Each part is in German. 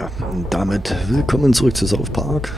Ja, und damit willkommen zurück zu South Park.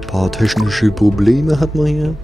Ein paar technische Probleme hat man hier.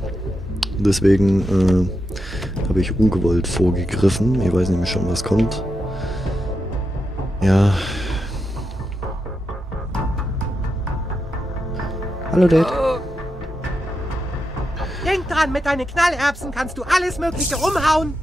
Deswegen äh, habe ich ungewollt vorgegriffen. Ich weiß nämlich schon, was kommt. Ja. Hallo Dad. Denk dran, mit deinen Knallerbsen kannst du alles Mögliche umhauen.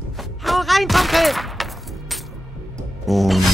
Hau rein, Kumpel! Und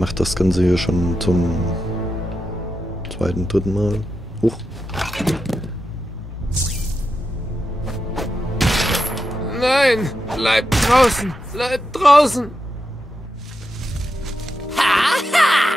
macht das Ganze hier schon zum zweiten, dritten Mal. Huch. Nein, bleib draußen, bleib draußen. Haha!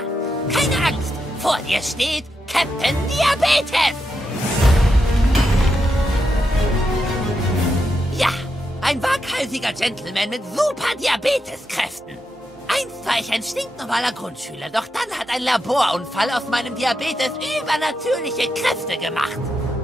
Keine Angst! Vor dir steht Captain Diabetes! Ja, ein waghalsiger Gentleman mit super Diabeteskräften. Einst war ich ein stinknormaler Grundschüler, doch dann hat ein Laborunfall aus meinem Diabetes übernatürliche Kräfte gemacht.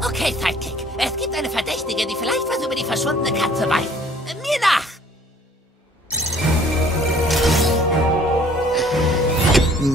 Okay, Sidekick, es gibt eine Verdächtige, die vielleicht was über die verschwundene Katze weiß. Mir nach!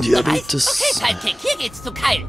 Diabetes. Okay, Sidekick, hier geht's zu Kyle.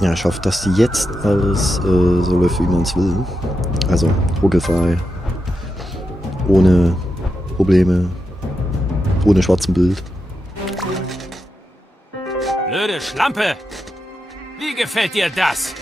Ja, ich hoffe, dass die jetzt alles äh, so läuft, wie man es will. Also, ruckelfrei. Ohne Probleme. Ohne schwarzen Bild. Blöde Schlampe. Wie gefällt dir das?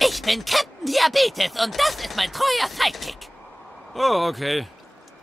Ich bin Captain Diabetes und das ist mein treuer Sidekick. Oh, okay.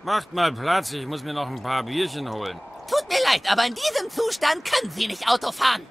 Macht mal Platz, ich muss mir noch ein paar Bierchen holen. Tut mir leid, aber in diesem Zustand können Sie nicht Auto fahren.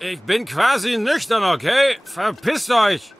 Ich bin quasi nüchtern, okay? Verpisst euch!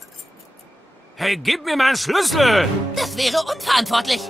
Hey, gib mir meinen Schlüssel! Das wäre unverantwortlich.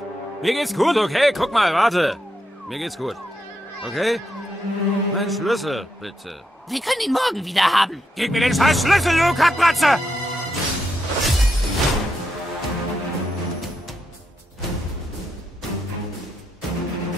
Mir geht's gut, okay? Guck mal, warte. Mir geht's gut. Okay? Mein Schlüssel, bitte. Wir können ihn morgen wieder haben. Gib mir den scheiß Schlüssel, du Kackbratze!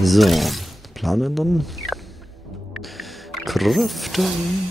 So, Plan ändern. Craften.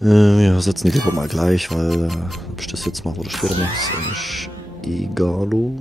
Äh, wir setzen die lieber mal gleich, weil äh, ob ich das jetzt mache oder später mache, ist eigentlich egalo.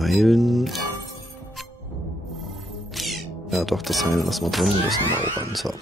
Heilen. Ja doch, das Heilen lassen wir drin, das auch rein. So.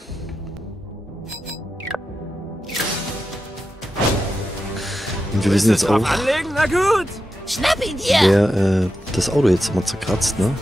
Und wir wissen jetzt auch, anlegen? Na gut! Schnapp ihn dir. wer äh, das Auto jetzt immer zerkratzt, ne?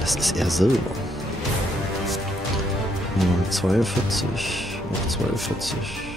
Das ist er selber. Ja, 42, noch 42.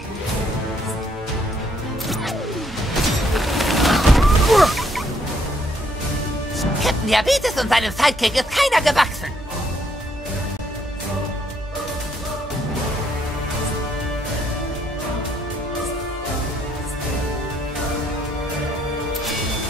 Diabetes und seinem Sidekick ist keiner gewachsen.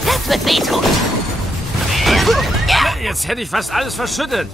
Das wird wehtun. Jetzt hätte ich fast alles verschüttet.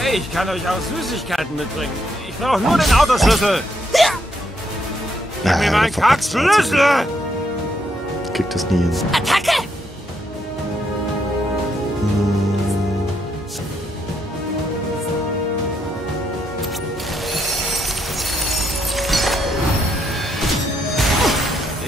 Hey, ich kann euch auch Süßigkeiten mitbringen. Ich brauche nur den Autoschlüssel. Gib mir meinen Kackschlüssel! Kriegt das nie hin.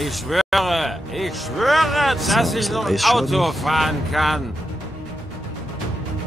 Ich schwöre, ich schwöre, dass ich noch. Auto fahren kann.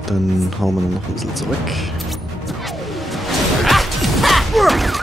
Dann hauen wir noch ein bisschen zurück.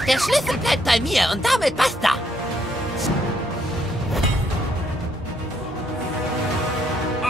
Der Schlüssel bleibt bei mir und damit basta.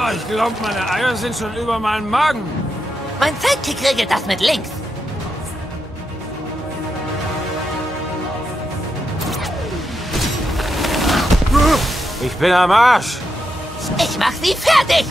Oh, ich glaube, meine Eier sind schon über meinen Magen. Mein Sidekick regelt das mit links. Ich bin am Arsch. Ich mach sie fertig.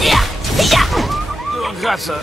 Ja, ja. Du Kratzer.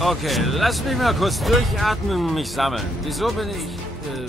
Okay, lass mich mal kurz durchatmen und mich sammeln. Wieso bin ich... Äh,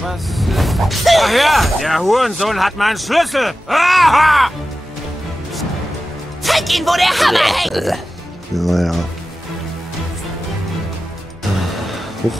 was... Ach ja, der Hurensohn hat meinen Schlüssel. Aha! Zeig ihnen, wo der Hammer hängt. Naja. Hoch.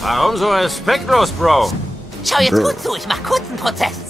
Warum so respektlos, Bro? Schau jetzt gut zu, ich mach kurzen Prozess.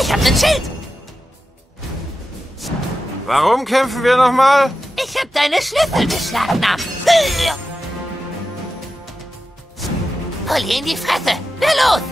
Ich hab nen Schild! Warum kämpfen wir nochmal? Ich hab deine Schlüssel beschlagnahmt! Hol ihr in die Fresse! Na los!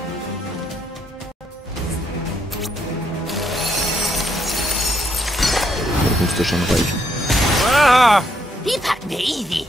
Das müsste schon reichen. Ah, Die packen wir easy.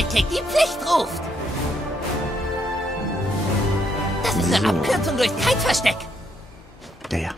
Sidekick, die Pflicht ruft. Das ist eine So. Abkürzung durch Kite-Versteck. Ja, ja.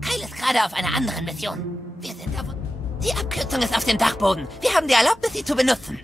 Kyle ist gerade auf einer anderen Mission. Wir sind auf... Die Abkürzung ist auf dem Dachboden. Wir haben die Erlaubnis, sie zu benutzen.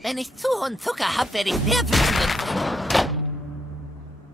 Wenn ich zu hohen Zucker habe, werde ich sehr wütend.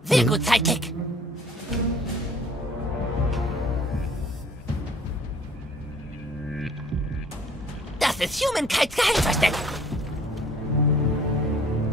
Sehr gut, Sidekick. Das ist Human Kites Geheimversteck.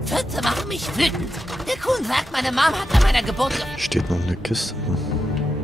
Pfütze machen mich wütend. Der Kuhn sagt, meine Mom hat bei meiner Geburt... ge- Steht noch eine Kiste.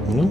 Oder? Ja.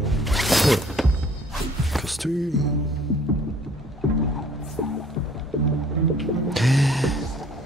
Kostüm.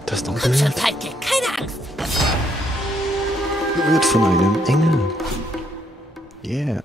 Das ist doch Komm schon, Sidekick, keine Angst. berührt von einem Engel. Yeah.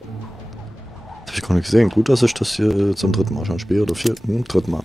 Das hab ich gar nicht gesehen. Gut, dass ich das hier zum dritten Mal schon spiele. Oder vierten, hm, dritten Mal.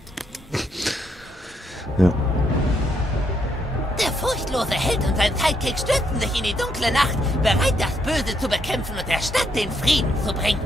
Böse zu bekämpfen und der Stadt den Frieden zu bringen.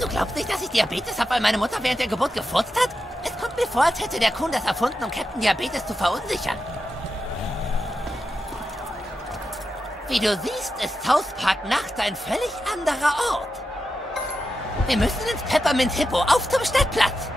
Du glaubst nicht, dass ich Diabetes habe, weil meine Mutter während der Geburt gefurzt hat? Es kommt mir vor, als hätte der Kuhn das erfunden, um Captain Diabetes zu verunsichern. Wie du siehst, ist South Park nachts ein völlig anderer Ort. Wir müssen ins Peppermint Hippo, auf zum Stadtplatz.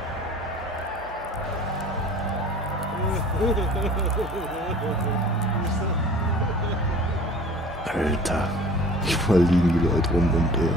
Alter. Überall liegen die Leute rum und äh,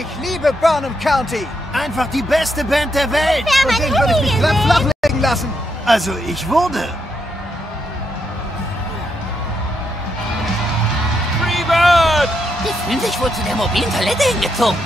Ich liebe Burnham County. Einfach die beste Band der Welt. Und den würde ich mich glatt flachlegen lassen. Also ich wurde. Freebird! Die fühlen sich wohl zu der mobilen Toilette hingezogen.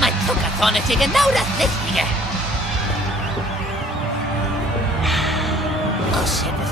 Mein Zuckerzorn ist hier genau das Richtige.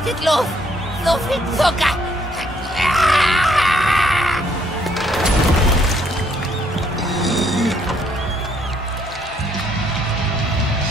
Geht los. So viel Zucker.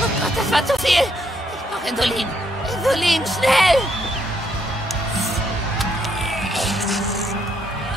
Oh Gott, das war zu viel. Ich brauche Insulin. Insulin, schnell!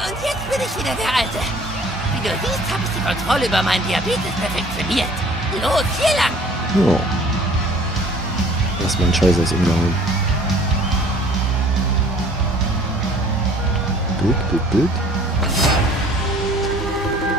Und jetzt bin ich wieder der Alte. Wie du siehst, habe ich die Kontrolle über meinen Diabetes perfektioniert. Los, hier lang! ja. Lass mal einen Scheiß aus Umgang. Bild, Bild, Bild.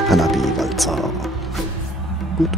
Hanabi-Walzer. Gut.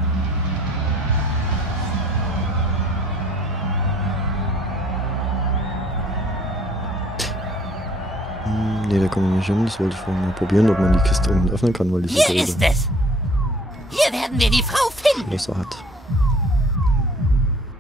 Hm, Nee, da kommen wir nicht hin. Das wollte ich vorhin mal probieren, ob man die Kiste unten öffnen kann, weil so Hier ist große es! Hier werden wir die Frau finden! Schlösser hat.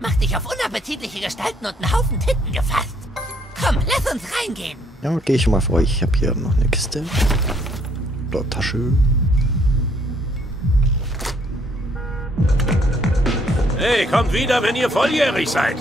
Mach dich auf unappetitliche Gestalten und einen Haufen Titten gefasst! Komm, lass uns reingehen! Ja, gehe ich mal vor euch. Ich habe hier noch eine Kiste. Oder Tasche. Hey, kommt wieder, wenn ihr volljährig seid.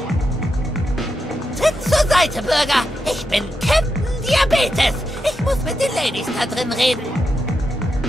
Tritt zur Seite, Bürger! Ich bin Captain Diabetes! Ich muss mit den Ladies da drin reden!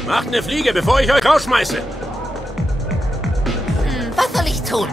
Macht eine Fliege, bevor ich euch rausschmeiße. Hm, was soll ich tun?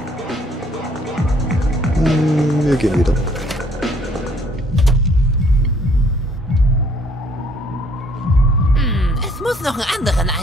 Hm, wir gehen wieder.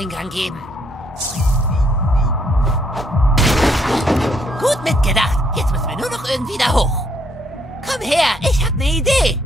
Eingang geben. Gut mitgedacht. Jetzt müssen wir nur noch irgendwie da hoch. Komm her, ich hab eine Idee.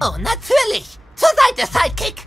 Oh, natürlich. Zur Seite, Sidekick.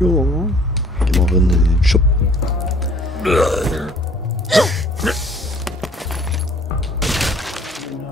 Ja. Geh mal rein in den Schuppen.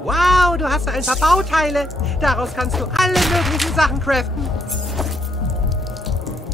Wow, du hast ein paar Bauteile. Daraus kannst du alle möglichen Sachen craften.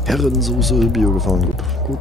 Herrensoße, Bio gefahren, gut. Gut.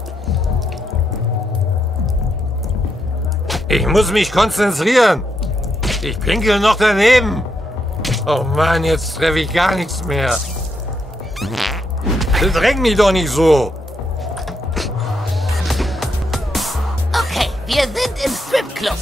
Ich muss mich konzentrieren. Ich pinkel noch daneben. Oh Mann, jetzt treffe ich gar nichts mehr. Bedräng mich doch nicht so. Okay, wir sind im Stripclub.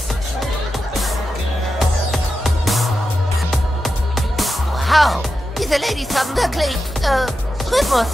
Wow, diese Ladies haben wirklich, äh, Rhythmus.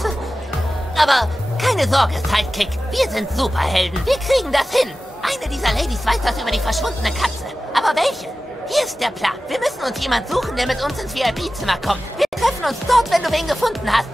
Aber keine Sorge, Sidekick, wir sind Superhelden. Wir kriegen das hin. Eine dieser Ladies weiß was über die verschwundene Katze. Aber welche? Hier ist der Plan. Wir müssen uns jemand suchen, der mit uns ins VIP-Zimmer kommt. Wir treffen uns dort, wenn du wen gefunden hast.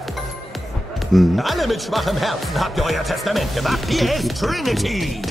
Alle mit schwachem Herzen habt ihr euer Testament gemacht. Hier ist Trinity.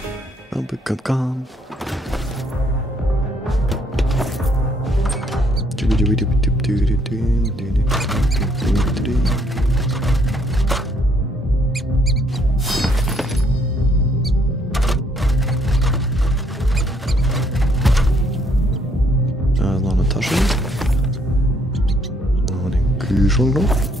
Noch.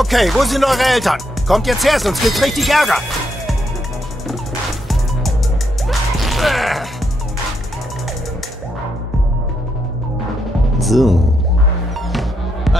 Okay, wo sind eure Eltern? Kommt jetzt her, sonst gibt's richtig Ärger. So.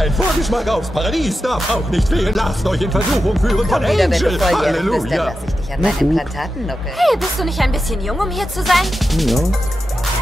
Ein Vorgeschmack aufs Paradies darf auch nicht fehlen. Lasst euch in Versuchung führen von wieder, wenn du Angel. volljährig bist, dann Halleluja. lass ich dich an nuckeln. Hey, bist du nicht ein bisschen jung, um hier zu sein? Ja,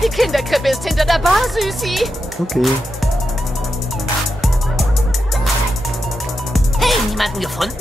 Die Kinderkrippe ist hinter der Bar, Süßi. okay. Hey, niemanden gefunden?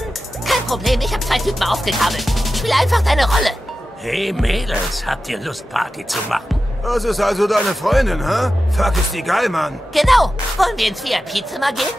Kein Problem, ich habe zwei Typen aufgekabelt. Spiel einfach deine Rolle. Hey Mädels, habt ihr Lust, Party zu machen? Das ist also deine Freundin, hä? Fuck, ist die geil, Mann. Genau. Wollen wir ins VIP-Zimmer gehen?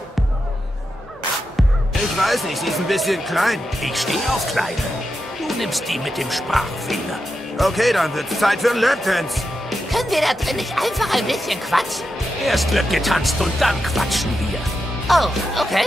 Ich weiß nicht, sie ist ein bisschen klein. Ich stehe auf Kleine. Du nimmst die mit dem Sprachfehler. Okay, dann wird's Zeit für einen Lapdance. Können wir da drin nicht einfach ein bisschen quatschen? Erst wird getanzt und dann quatschen wir. Oh, okay.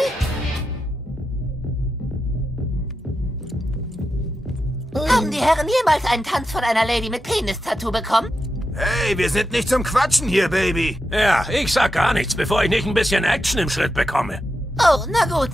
Haben die Herren jemals einen Tanz von einer Lady mit Penis-Tattoo bekommen? Hey, wir sind nicht zum Quatschen hier, Baby. Ja, ich sag gar nichts, bevor ich nicht ein bisschen Action im Schritt bekomme. Oh, na gut.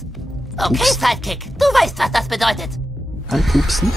Okay, Sidekick, du weißt, was das bedeutet. Anpupsen.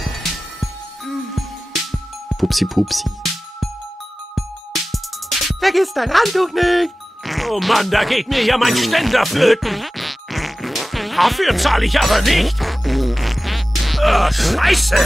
Pupsi, pupsi. Vergiss dein Handtuch nicht. Oh Mann, da geht mir ja mein Ständer flöten. Dafür zahle ich aber nicht. Oh, Scheiße.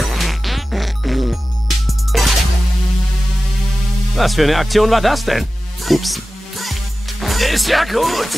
Was für eine Aktion war das denn? Pupsen. Ist ja gut.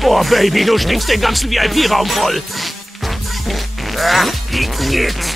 Boah, Baby, du stinkst den ganzen VIP-Raum voll. Ah, wie geht's?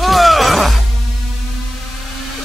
Ah.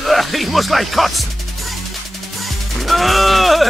Ah, Ich muss gleich kotzen. Ah.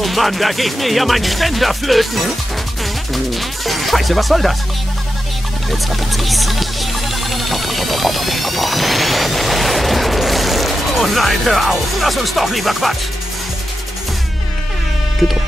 Oh Mann, da geht mir ja mein Ständer flöten. Scheiße, was soll das? Jetzt rappelt's sich. Oh nein, hör auf. Lass uns doch lieber quatschen. Geht doch.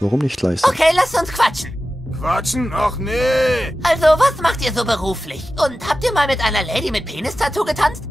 Warum nicht leisten? Okay, lasst uns quatschen. Quatschen? Ach nee. Also, was macht ihr so beruflich? Und habt ihr mal mit einer Lady mit Penis-Tattoo getanzt?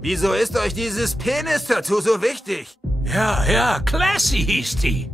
Wieso ist euch dieses Penis-Tattoo so wichtig? Ja, ja, Classy hieß die.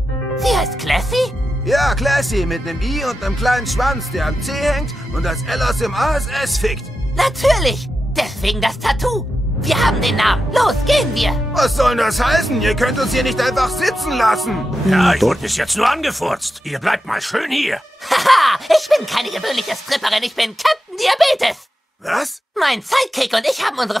Sie heißt Classy? Ja, Classy, mit nem I und nem kleinen Schwanz, der am C hängt und das L aus dem ASS fickt. Natürlich! Deswegen das Tattoo. Wir haben den Namen. Los, gehen wir! Was soll denn das heißen? Ihr könnt uns hier nicht einfach sitzen lassen. Ja, ich wurde bis jetzt nur angefurzt. Ihr bleibt mal schön hier. Haha, ich bin keine gewöhnliche Stripperin, ich bin Captain Diabetes. Was? Mein Sidekick und ich haben unsere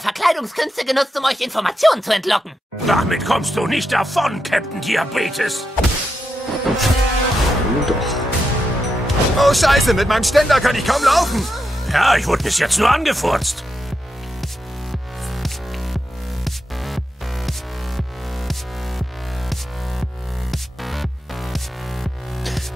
Verkleidungskünste genutzt, um euch Informationen zu entlocken. Damit kommst du nicht davon, Captain Diabetes. Nun doch. Oh Scheiße, mit meinem Ständer kann ich kaum laufen. Ja, ich wurde bis jetzt nur angefurzt.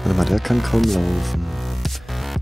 Warte mal, der kann kaum laufen.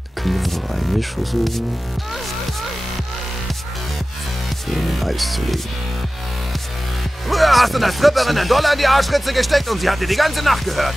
Da können wir doch eigentlich versuchen, so ein Eis zu legen. Früher hast du einer Stripperin einen Dollar in die Arschritze gesteckt und sie hat dir die ganze Nacht gehört.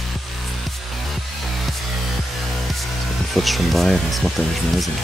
Furzt schon bei, das macht ja nicht mehr Sinn.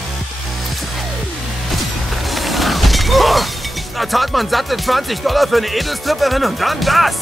Da zahlt man satte 20 Dollar für eine Edelstripperin und dann das.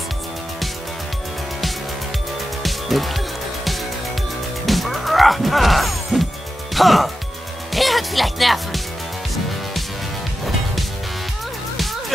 Er hat vielleicht Nerven.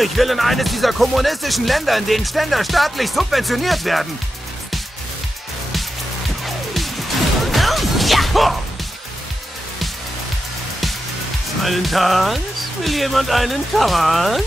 Ich will in eines dieser kommunistischen Länder, in denen Ständer staatlich subventioniert werden. Einen Tanz? Will jemand einen Tanz?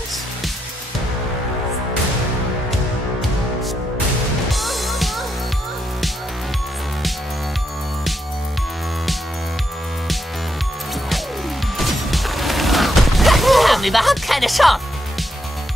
Wir haben überhaupt keine Chance.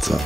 So.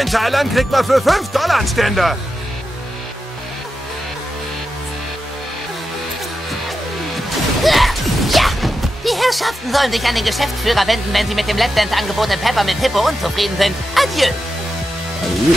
In Thailand kriegt man für 5 Dollar einen Ständer. Herrschaften sollen sich an den Geschäftsführer wenden, wenn sie mit dem Lapdance-Angebot in Peppermint Hippo unzufrieden sind. Adieu! Hallo.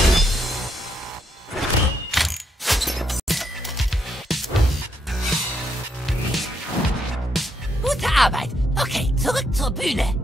Gute Arbeit. Okay, zurück zur Bühne.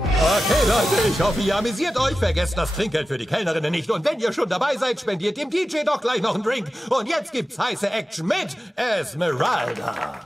Okay, Leute, ich hoffe, ihr amüsiert euch. Vergesst das Trinkgeld für die Kellnerinnen nicht. Und wenn ihr schon dabei seid, spendiert dem DJ doch gleich noch einen Drink. Und jetzt gibt's heiße Action mit Esmeralda.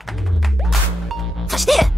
Verstehe.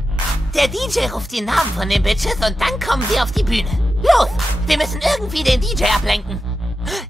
Der DJ ruft die Namen von den Bitches und dann kommen sie auf die Bühne. Los, wir müssen irgendwie den DJ ablenken.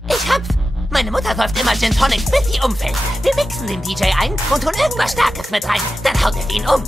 Ich hab's. Meine Mutter säuft immer Gin Tonics, bis sie umfällt. Wir mixen den DJ ein und tun irgendwas Starkes mit rein. Dann haut es ihn um.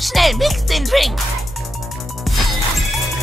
Schnell, mix den Drink.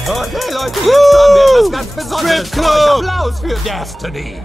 Okay, Leute, jetzt haben wir etwas ganz Besonderes. für euch. Applaus für Destiny.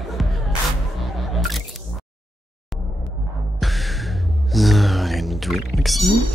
So, den Drink mixen.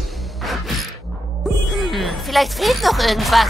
Vielleicht fehlt noch irgendwas.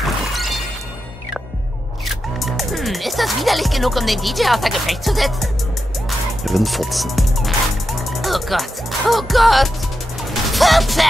Hm, ist das widerlich genug, um den DJ außer Gefecht zu setzen? Er wird furzen. Oh Gott, oh Gott! Fürze!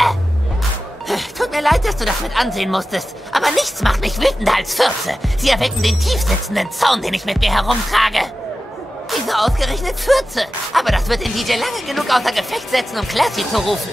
Tut mir leid, dass du das mit ansehen musstest, aber nichts macht mich wütender als Fürze. Sie erwecken den tiefsitzenden Zaun, den ich mit mir herumtrage. Wieso ausgerechnet Fürze? Aber das wird den DJ lange genug außer Gefecht setzen, um Classy zu rufen.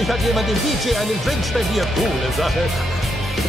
Endlich hat jemand dem DJ einen Drink spendiert. Coole Sache.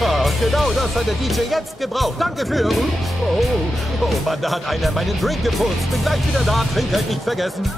Ah, genau das hat der DJ jetzt gebraucht. Danke für... Oh, oh Mann, da hat einer meinen Drink geputzt. Bin gleich wieder da. Trinkgeld nicht vergessen.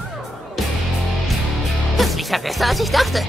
Das lief ja besser, als ich dachte.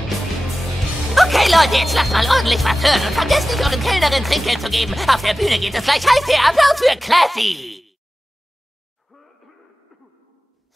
Okay, Leute, jetzt lasst mal ordentlich was hören und vergesst nicht, euren Kellnerin Trinkgeld zu geben. Auf der Bühne geht es gleich heiß her. Applaus für Classy!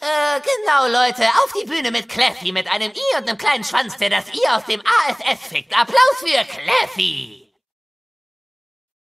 Äh, genau, Leute. Auf die Bühne mit Classy, mit einem I und einem kleinen Schwanz, der das I aus dem ASS fickt. Applaus für Classy!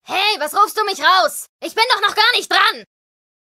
Hey, was rufst du mich raus? Ich bin doch noch gar nicht dran.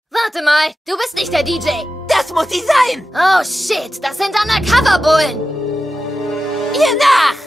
Warte mal, du bist nicht der DJ. Das muss sie sein! Oh shit, das sind Undercover-Bullen. Ihr nach!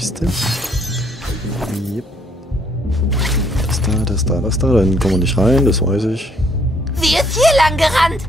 Kiste. Yep. Das da, das da, das da. Dann kommen wir nicht rein, das weiß ich. Sie ist hier lang gerannt!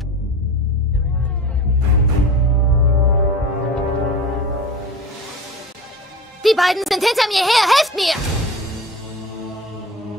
Die beiden sind hinter mir her, helft mir!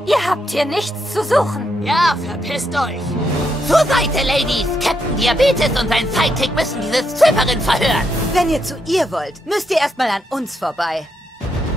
Ihr habt hier nichts zu suchen. Ja, verpisst euch. Zur Seite, Ladies! Captain Diabetes und sein Sidekick müssen diese Stripperin verhören! Wenn ihr zu ihr wollt, müsst ihr erstmal an uns vorbei.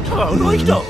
Traut euch doch.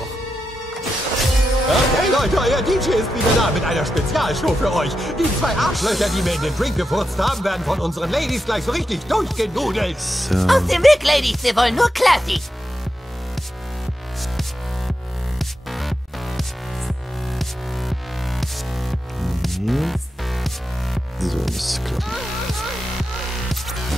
Okay, Leute, euer DJ ist wieder da mit einer Spezialshow für euch. Die zwei Arschlöcher, die mir in den Drink gefurzt haben, werden von unseren Ladies gleich so richtig durchgenudelt. So. Aus dem Weg, Ladies! Wir wollen nur Classy!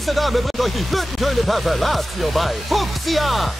Diese Dame bringt euch die Flötentöne per Fellatio bei. Fuchsia!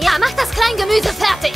Ja, mach das Kleingemüse fertig.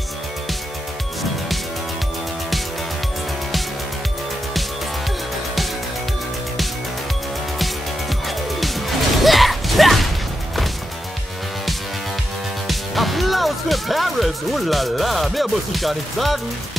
Applaus für Paris! Ulala, mehr muss ich gar nicht sagen.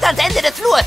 Bis ans Ende des Flurs.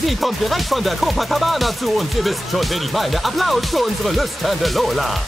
Sie kommt direkt von der Copacabana zu uns. Ihr wisst schon, wen ich meine. Applaus für unsere lüsternde Lola.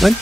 Nein.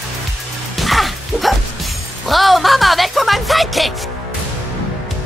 Frau Mama, weg von meinem Sidekick!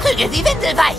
Krüge sie windelweich!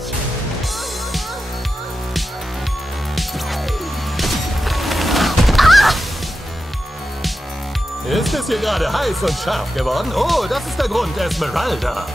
Ist es hier gerade heiß und scharf geworden? Oh, das ist der Grund, Esmeralda.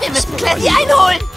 Wir müssen Classy einholen!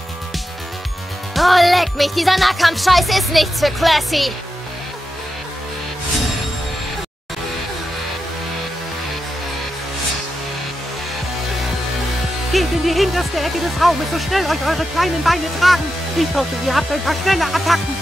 Oh, leck mich, dieser Nahkampf-Scheiß ist nichts für Classy. Geht in die hinterste Ecke des Raumes, so schnell euch eure kleinen Beine tragen. Ich hoffe, ihr habt ein paar schnelle Attacken.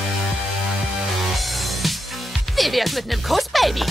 Wie wär's mit einem Kuss, Baby?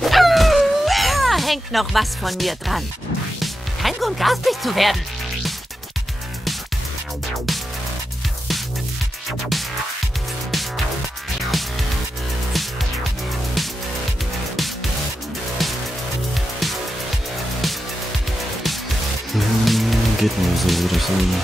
Da hängt noch was von mir dran. Kein Grund, garstig zu werden. Hm, geht nur so, würde ich sagen.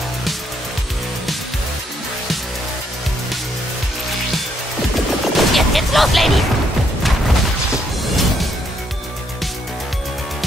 Jetzt geht's los, Ladies!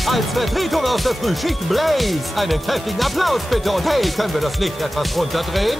Als Vertretung aus der Frühschicht Blaze. Einen kräftigen Applaus bitte. Und hey, können wir das Licht etwas runterdrehen?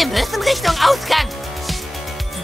Wir müssen Richtung Ausgang.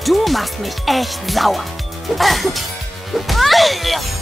Du machst mich echt sauer.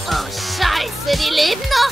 Oh, scheiße, die leben noch?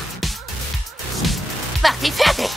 Mach die fertig!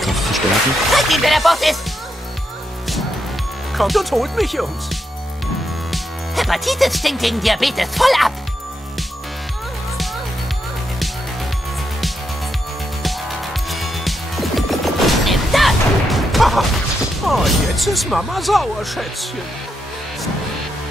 Kraft verstärken. Zeig ihm, wer der Boss ist! Kommt und holt mich, Jungs. Hepatitis stinkt gegen Diabetes voll ab! Nimm das! Haha. Oh, jetzt ist Mama sauer, Schätzchen.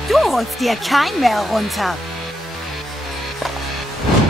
Du holst dir kein mehr runter.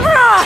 Ah!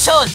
Schon!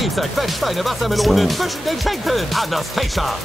Die zerquetscht eine Wassermelone zwischen den Schenkeln. Anastasia.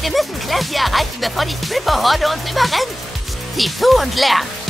Wir müssen Classy erreichen, bevor die Stripper-Horde uns überrennt. Sieh zu und lern.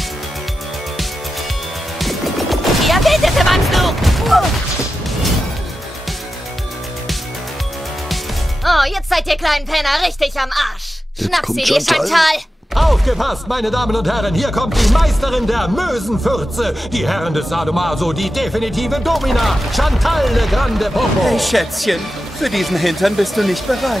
Seid ihr kleinen Penner richtig am Arsch. Schnapp sie dir, Chantal. Chantal. Aufgepasst, meine Damen und Herren, hier kommt die Meisterin der Mösenfürze, die Herren des Sadomaso, die definitive Domina, Chantal de Grande Popo. Hey Schätzchen, für diesen Hintern bist du nicht bereit.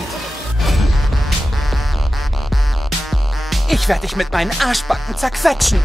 Ich werde dich mit meinen Arschbacken zerquetschen.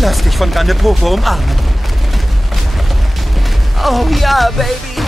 Lass dich von Grande Popo umarmen. Oh ja, Baby.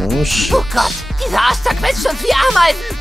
Oh, Oh Gott, dieser Arsch zerquetscht uns wie Ameisen.